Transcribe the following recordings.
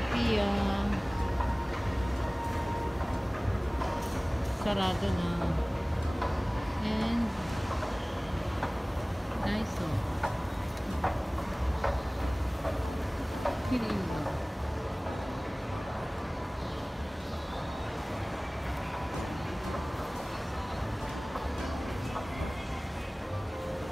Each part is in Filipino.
Ikea. Sarado na. And Daiso. Kiringo.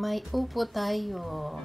May upo tayo.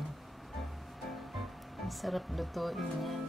Masarap lutuin yan.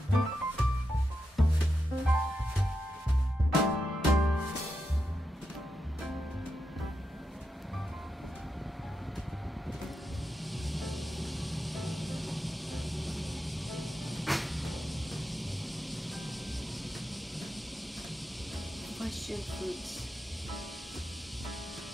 Passion fruits.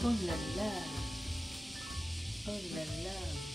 Oh la la. Oh la la.